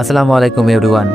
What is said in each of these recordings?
আসসালামু আলাইকুম এভরিওয়ান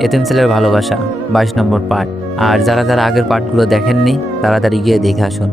এতিম সেলের ভালোবাসা, বাইশ নম্বর পার্ট। আর যারা যারা আগের পার্টগুলো দেখেননি, তাড়াতাড়ি গিয়ে দেখে আসুন।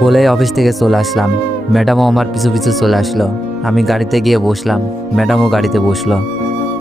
বলে অফিস থেকে চলে আসলাম। ম্যাডামও আমার পিছু পিছু চলে আসলো। আমি গাড়িতে গিয়ে বসলাম। ম্যাডামও গাড়িতে বসল।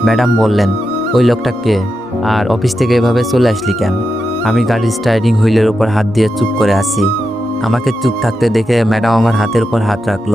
ম্যাডাম বললেন, ওই লোকটা কে? আর অফিস থেকে এভাবে চলে আসলি কেন? আমি গাড়ির স্টাইরিং হুইলের উপর হাত দিয়ে চুপ করে আসি আমাকে চুপ থাকতে দেখে ম্যাডাম আমার হাতের উপর হাত রাখল।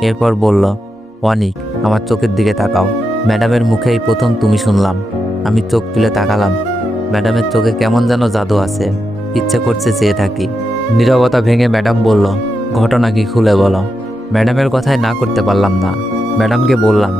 এরপর বলল, অনিক, আমার চোখের দিকে তাকাও। ম্যাডামের মুখেই প্রথম তুমি শুনলাম। আমি চোখ তুলে তাকালাম। ম্যাডামের চোখে কেমন যেন জাদু আছে। ইচ্ছে করছে চেয়ে থাকি। নীরবতা ভেঙে ম্যাডাম বলল, ঘটনা কি খুলে বলো? ম্যাডামের কথায় না করতে পারলাম না। ম্যাডামকে বললাম,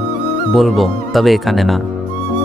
বলব, তবে এখানে না।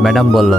ম্যাডাম বলল,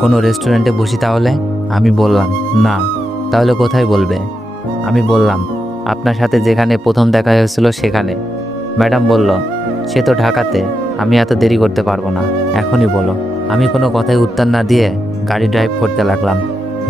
কোনো রেস্টুরেন্টে বসি তাহলে? আমি বললাম, না। তাহলে কোথায় বলবে? আমি বললাম, আপনার সাথে যেখানে প্রথম দেখা হয়েছিল সেখানে। ম্যাডাম বলল, সে তো ঢাকাতে। আমি এত দেরি করতে পারব না। এখনই বলো। আমি কোনো কথায় উত্তর না দিয়ে গাড়ি ড্রাইভ করতে লাগলাম।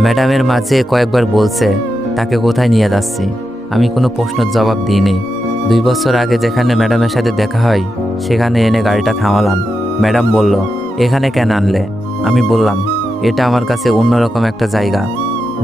ম্যাডামের মাঝে কয়েকবার বলছে, তাকে কোথায় নিয়ে যাচ্ছি? আমি কোনো প্রশ্নের জবাব দিইনি। দুই বছর আগে যেখানে ম্যাডামের সাথে দেখা হয়, সেখানে এনে গাড়িটা থামালাম। ম্যাডাম বলল, এখানে কেন আনলে? আমি বললাম, এটা আমার কাছে অন্যরকম একটা জায়গা।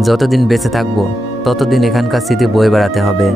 যতদিন বেঁচে থাকব, ততদিন এখানকার স্মৃতি বয়ে বেড়াতে হবে।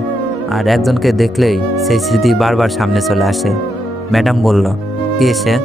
আর একজনকে দেখলেই সেই স্মৃতি বারবার সামনে চলে আসে। ম্যাডাম বলল সে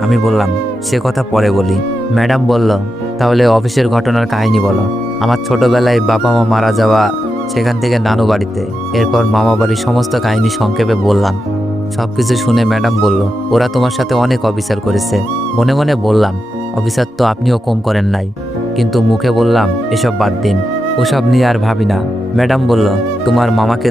আমি বললাম, সে কথা পরে বলি। ম্যাডাম বলল, তাহলে অফিসের ঘটনার কাহিনী বলো। আমার ছোটবেলায় বাবা মা মারা যাওয়া, সেখান থেকে নানু বাড়িতে। এরপর মামা বাড়ির সমস্ত কাহিনী সংক্ষেপে বললাম। সব কিছু শুনে ম্যাডাম বলল, ওরা তোমার সাথে অনেক অফিসার করেছে। মনে মনে বললাম অফিসার তো আপনিও কম করেন নাই। কিন্তু মুখে বললাম, এসব বাদ দিন। ওসব নিয়ে আর ভাবি না। ম্যাডাম বলল, তোমার মামাকে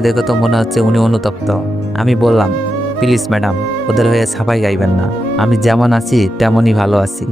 দেখে তো মনে হচ্ছে উনি অনুতপ্ত। আমি বললাম প্লিজ ম্যাডাম, ওদের হয়ে ছাপাই গাইবেন না। আমি যেমন আছি, তেমনই ভালো আছি।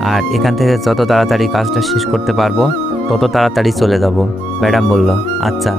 আর এখান থেকে যত তাড়াতাড়ি কাজটা শেষ করতে পারব, তত তাড়াতাড়ি চলে যাব। ম্যাডাম বলল আচ্ছা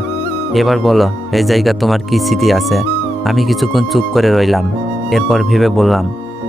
এবার বলো, এই জায়গা তোমার কি স্মৃতি আছে? আমি কিছুক্ষণ চুপ করে রইলাম। এরপর ভেবে বললাম,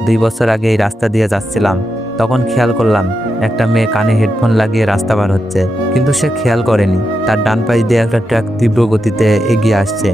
দুই বছর আগে এই রাস্তা দিয়ে যাচ্ছিলাম। তখন খেয়াল করলাম, একটা মেয়ে কানে হেডফোন লাগিয়ে রাস্তা পার হচ্ছে। কিন্তু সে খেয়াল করেনি। তার ডান পাশ দিয়ে একটা ট্রাক তীব্র গতিতে এগিয়ে আসছে।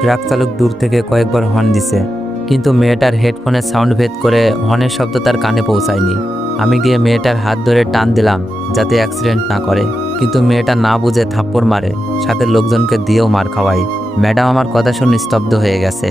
ট্রাক চালক দূর থেকে কয়েকবার হর্ন দিছে। কিন্তু মেয়েটার হেডফোনের সাউন্ড ভেদ করে হর্নের শব্দ তার কানে পৌঁছায়নি। আমি গিয়ে মেয়েটার হাত ধরে টান দিলাম যাতে অ্যাক্সিডেন্ট না করে, কিন্তু মেয়েটা না বুঝে থাপ্পড় মারে, সাথে লোকজনকে দিয়েও মার খাওয়াই। ম্যাডাম আমার কথা শুনে স্তব্ধ হয়ে গেছে।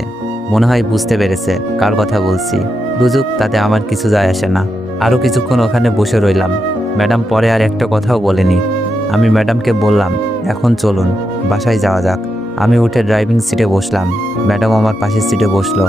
মনে হয় বুঝতে পেরেছে কার কথা বলছি। বুঝুক, তাতে আমার কিছু যায় আসে না। আরও কিছুক্ষণ ওখানে বসে রইলাম। ম্যাডাম পরে আর একটা কথাও বলেনি। আমি ম্যাডামকে বললাম, এখন চলুন, বাসায় যাওয়া যাক। আমি উঠে ড্রাইভিং সিটে বসলাম। ম্যাডাম আমার পাশের সিটে বসল।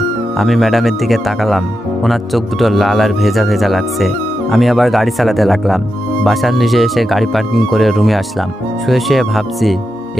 আমি ম্যাডামের দিকে তাকালাম। ওনার চোখ দুটো লাল আর ভেজা ভেজা লাগছে। আমি আবার গাড়ি চালাতে লাগলাম। বাসার নিচে এসে গাড়ি পার্কিং করে রুমে আসলাম। শুয়ে শুয়ে ভাবছি,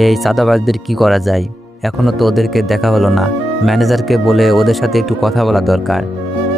এই চাঁদাবাজদের কি করা যায়? এখনও তো ওদেরকে দেখা হলো না। ম্যানেজারকে বলে ওদের সাথে একটু কথা বলা দরকার।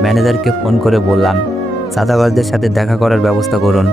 ম্যানেজারকে ফোন করে বললাম, চাঁদাবাজদের সাথে দেখা করার ব্যবস্থা করুন।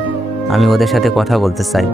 আমি ওদের সাথে কথা বলতে চাই।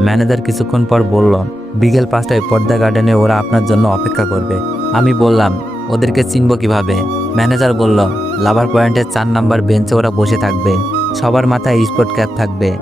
ম্যানেজার কিছুক্ষণ পর বলল, বিকেল পাঁচটায় পর্দা গার্ডেনে ওরা আপনার জন্য অপেক্ষা করবে। আমি বললাম ওদেরকে চিনব কীভাবে? ম্যানেজার বলল লাভার পয়েন্টের চার নাম্বার বেঞ্চে ওরা বসে থাকবে। সবার মাথায় স্পট ক্যাপ থাকবে।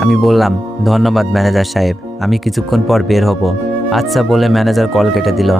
আমি বললাম, ধন্যবাদ ম্যানেজার সাহেব, আমি কিছুক্ষণ পর বের হব। আচ্ছা বলে ম্যানেজার কল কেটে দিল।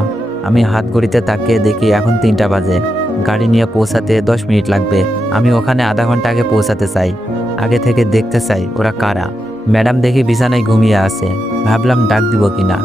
আমি হাত ঘড়িতে তাকিয়ে দেখি এখন তিনটা বাজে। গাড়ি নিয়ে পৌঁছাতে দশ মিনিট লাগবে। আমি ওখানে আধা ঘণ্টা আগে পৌঁছাতে চাই। আগে থেকে দেখতে চাই ওরা কারা। ম্যাডাম দেখি বিছানায় ঘুমিয়ে আছে। ভাবলাম ডাক দিব কিনা।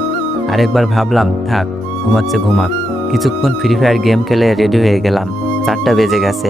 আরেকবার ভাবলাম, থাক, ঘুমাচ্ছে, ঘুমাক। কিছুক্ষণ ফ্রি ফায়ার গেম খেলে রেডি হয়ে গেলাম। চারটা বেজে গেছে।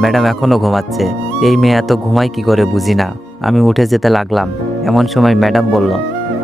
ম্যাডাম এখনও ঘুমাচ্ছে। এই মেয়ে এত ঘুমায় কি করে বুঝি না। আমি উঠে যেতে লাগলাম। এমন সময় ম্যাডাম বলল,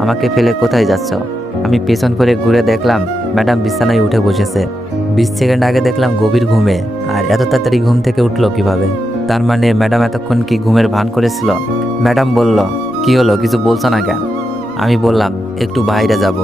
আমাকে ফেলে কোথায় যাচ্ছ? আমি পেছন করে ঘুরে দেখলাম, ম্যাডাম বিছানায় উঠে বসেছে। বিশ সেকেন্ড আগে দেখলাম গভীর ঘুমে, আর এত তাড়াতাড়ি ঘুম থেকে উঠল কীভাবে? তার মানে ম্যাডাম এতক্ষণ কি ঘুমের ভান করেছিল? ম্যাডাম বলল, কি হলো, কিছু বলছো না কেন? আমি বললাম, একটু বাইরে যাব।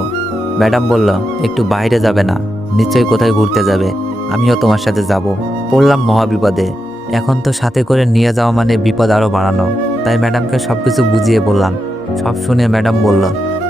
ম্যাডাম বলল, একটু বাইরে যাবে না। নিশ্চয়ই কোথায় ঘুরতে যাবে। আমিও তোমার সাথে যাব। পড়লাম মহাবিপদে। এখন তো সাথে করে নিয়ে যাওয়া মানে বিপদ আরও বাড়ানো। তাই ম্যাডামকে সব কিছু বুঝিয়ে বললাম। সব শুনে ম্যাডাম বলল,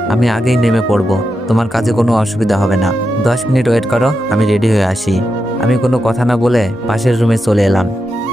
আমি আগেই নেমে পড়ব। তোমার কাজে কোনো অসুবিধা হবে না। দশ মিনিট ওয়েট করো, আমি রেডি হয়ে আসি। আমি কোনো কথা না বলে পাশের রুমে চলে এলাম।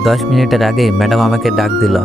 দশ মিনিটের আগেই ম্যাডাম আমাকে ডাক দিল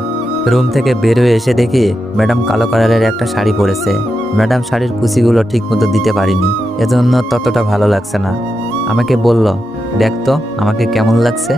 রুম থেকে বের হয়ে এসে দেখি ম্যাডাম কালো কালারের একটা শাড়ি পরেছে। ম্যাডাম শাড়ির কুচিগুলো ঠিক মতো দিতে পারিনি। এজন্য ততটা ভালো লাগছে না। আমাকে বলল, দেখ তো, আমাকে কেমন লাগছে?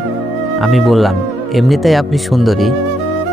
আমি বললাম, এমনিতেই আপনি সুন্দরী।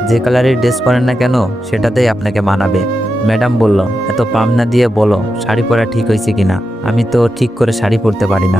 যে কালারের ড্রেস পরেন না কেন, সেটাতেই আপনাকে মানাবে। ম্যাডাম বলল, এত পাম না দিয়ে বলো, শাড়ি পরা ঠিক হয়েছে কিনা? আমি তো ঠিক করে শাড়ি পরতে পারি না।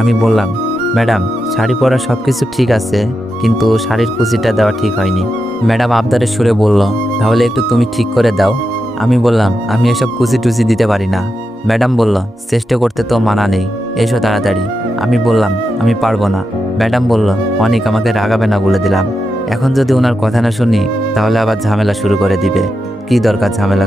আমি বললাম, ম্যাডাম, শাড়ি পরা সব কিছু ঠিক আছে কিন্তু শাড়ির কুচিটা দেওয়া ঠিক হয়নি। ম্যাডাম আবদারের সুরে বলল, তাহলে একটু তুমি ঠিক করে দাও। আমি বললাম, আমি এসব কুচি টুচি দিতে পারি না। ম্যাডাম বলল, চেষ্টা করতে তো মানা নেই। এসো তাড়াতাড়ি। আমি বললাম, আমি পারব না। ম্যাডাম বলল, অনেক আমাকে রাগাবে না বলে দিলাম। এখন যদি ওনার কথা না শুনি, তাহলে আবার ঝামেলা শুরু করে দিবে। কি দরকার ঝামেলা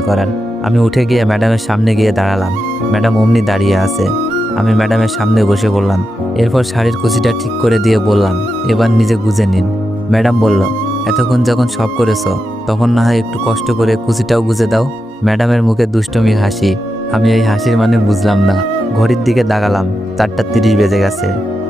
করার? আমি উঠে গিয়ে ম্যাডামের সামনে গিয়ে দাঁড়ালাম। ম্যাডাম অমনি দাঁড়িয়ে আছে। আমি ম্যাডামের সামনে বসে বললাম এরপর শাড়ির কুচিটা ঠিক করে দিয়ে বললাম, এবার নিজে গুজে নিন। ম্যাডাম বলল, এতক্ষণ যখন সব করেছ, তখন না হয় একটু কষ্ট করে কুচিটাও গুজে দাও। ম্যাডামের মুখে দুষ্টমি হাসি। আমি এই হাসির মানে বুঝলাম না। ঘড়ির দিকে দাগালাম চারটা তিরিশ বেজে গেছে।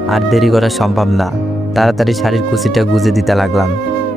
আর দেরি করা সম্ভব না। তাড়াতাড়ি শাড়ির কুচিটা গুজে দিতে লাগলাম।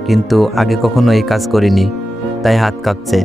কিন্তু আগে কখনো এই কাজ করিনি। তাই হাত কাঁপছে।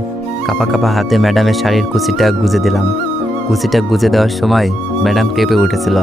কাপা কাপা হাতে ম্যাডামের শাড়ির কুচিটা গুজে দিলাম। কুচিটা গুজে দেওয়ার সময় ম্যাডাম কেঁপে উঠেছিল।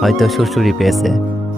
হয়তো সুরসুরি পেয়েছে।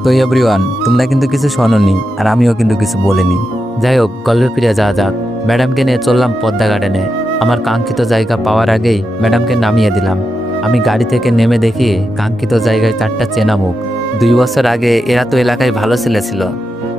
তো এভরিওয়ান তোমরা কিন্তু কিছু শোনোনি আর আমিও কিন্তু কিছু বলিনি। যাই হোক গল্পে ফিরে যাওয়া যাক। ম্যাডামকে নিয়ে চললাম পদ্মা গার্ডেনে আমার কাঙ্ক্ষিত জায়গা পাওয়ার আগেই ম্যাডামকে নামিয়ে দিলাম। আমি গাড়ি থেকে নেমে দেখি কাঙ্ক্ষিত জায়গায় চারটা চেনা মুখ। দুই বছর আগে এরা তো এলাকায় ভালো ছেলে ছিল।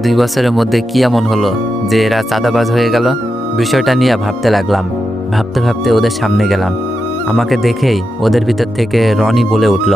দুই বছরের মধ্যে কি এমন হলো যে এরা চাঁদাবাজ হয়ে গেল? বিষয়টা নিয়ে ভাবতে লাগলাম। ভাবতে ভাবতে ওদের সামনে গেলাম। আমাকে দেখেই ওদের ভিতর থেকে রনি বলে উঠল,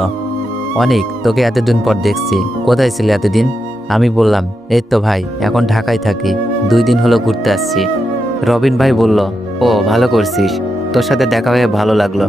অনেক, তোকে এতদিন পর দেখছি। কোথায় ছিলে এতদিন? আমি বললাম, এই তো ভাই, এখন ঢাকায় থাকি। দুই দিন হলো ঘুরতে আসছি। রবিন ভাই বলল, ও, ভালো করছিস। তোর সাথে দেখা হয়ে ভালো লাগল।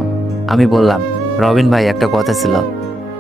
আমি বললাম, রবিন ভাই, একটা কথা ছিল।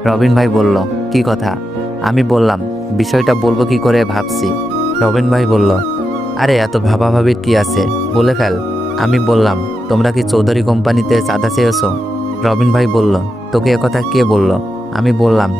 রবিন ভাই বলল, কি কথা? আমি বললাম, বিষয়টা বলব কি করে ভাবছি? রবিন ভাই বলল, আরে, এত ভাবাভাবির কি আছে? বলে ফেল। আমি বললাম, তোমরা কি চৌধুরী কোম্পানিতে চাঁদা চেয়েছো? রবিন ভাই বলল, তোকে একথা কে বলল? আমি বললাম,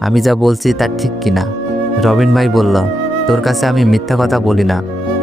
আমি যা বলছি তা ঠিক কিনা? রবিন ভাই বলল, তোর কাছে আমি মিথ্যা কথা বলি না,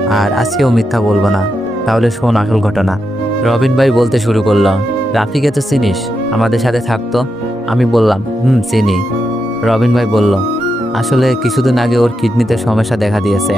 আর আজকেও মিথ্যা বলব না। তাহলে শোন আসল ঘটনা। রবিন ভাই বলতে শুরু করল, রাফিকে তো চিনিস? আমাদের সাথে থাকতো আমি বললাম, হুম, চিনি। রবিন ভাই বলল, আসলে কিছুদিন আগে ওর কিডনিতে সমস্যা দেখা দিয়েছে।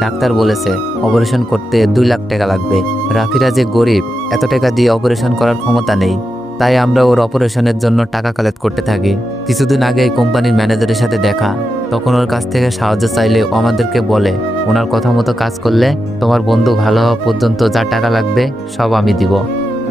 ডাক্তার বলেছে, অপারেশন করতে দুই লাখ টাকা লাগবে। রাফিরা যে গরিব, এত টাকা দিয়ে অপারেশন করার ক্ষমতা নেই। তাই আমরা ওর অপারেশনের জন্য টাকা কালেক্ট করতে থাকি। কিছুদিন আগে এই কোম্পানির ম্যানেজারের সাথে দেখা। তখন ওর কাছ থেকে সাহায্য চাইলে ও আমাদেরকে বলে, ওনার কথা মতো কাজ করলে তোমার বন্ধু ভালো হওয়া পর্যন্ত যা টাকা লাগবে, সব আমি দিব।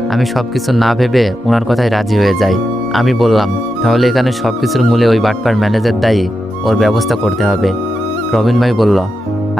আমি সব কিছু না ভেবে ওনার কথায় রাজি হয়ে যাই। আমি বললাম, তাহলে এখানে সব কিছুর মূলে ওই বাটপার ম্যানেজার দায়ী ওর ব্যবস্থা করতে হবে। রবিন ভাই বলল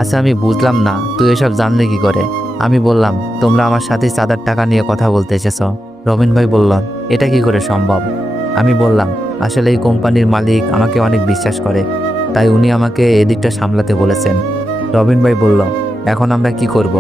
আচ্ছা আমি বুঝলাম না, তুই এসব জানলে কি করে? আমি বললাম, তোমরা আমার সাথে চাঁদার টাকা নিয়ে কথা বলতে এসেছ। রবিন ভাই বলল, এটা কি করে সম্ভব? আমি বললাম, আসলে এই কোম্পানির মালিক আমাকে অনেক বিশ্বাস করে, তাই উনি আমাকে এদিকটা সামলাতে বলেছেন। রবিন ভাই বলল, এখন আমরা কি করব।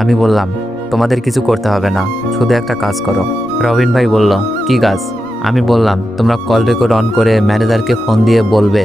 আমি বললাম, তোমাদের কিছু করতে হবে না, শুধু একটা কাজ করো। রবিন ভাই বলল, কি কাজ? আমি বললাম, তোমরা কল রেকর্ড অন করে ম্যানেজারকে ফোন দিয়ে বলবে,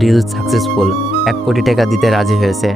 ডিল সাকসেসফুল। এক কোটি টাকা দিতে রাজি হয়েছে।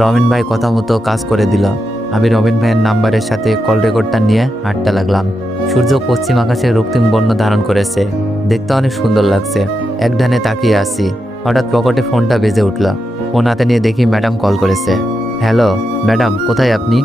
রবিন ভাই কথা মতো কাজ করে দিল। আমি রবিন ভাইয়ের নাম্বারের সাথে কল রেকর্ডটা নিয়ে হাঁটতে লাগলাম। সূর্য পশ্চিম আকাশে রক্তিম বর্ণ ধারণ করেছে। দেখতে অনেক সুন্দর লাগছে। এক ধানে তাকিয়ে আসি হঠাৎ পকেটে ফোনটা বেজে উঠল। ফোন হাতে নিয়ে দেখি ম্যাডাম কল করেছে। হ্যালো, ম্যাডাম, কোথায় আপনি?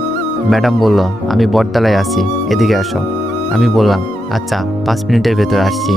ম্যাডাম বলল, আমি বটতলায় আছি, এদিকে আসো। আমি বললাম আচ্ছা পাঁচ মিনিটের ভেতর আসছি।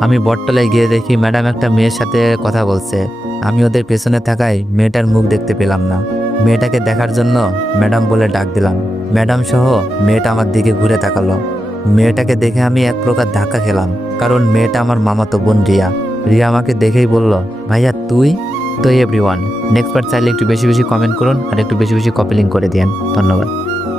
আমি বটতলায় গিয়ে দেখি ম্যাডাম একটা মেয়ের সাথে কথা বলছে। আমি ওদের পেছনে থাকায় মেয়েটার মুখ দেখতে পেলাম না। মেয়েটাকে দেখার জন্য ম্যাডাম বলে ডাক দিলাম। ম্যাডাম সহ মেয়েটা আমার দিকে ঘুরে তাকালো। মেয়েটাকে দেখে আমি এক প্রকার ধাক্কা খেলাম, কারণ মেয়েটা আমার মামাতো বোন রিয়া। রিয়া আমাকে দেখেই বলল, ভাইয়া, তুই? তো এভরিওয়ান নেক্সট বার চাইলে একটু বেশি বেশি কমেন্ট করুন আর একটু বেশি বেশি কপিলিং করে দিন ধন্যবাদ.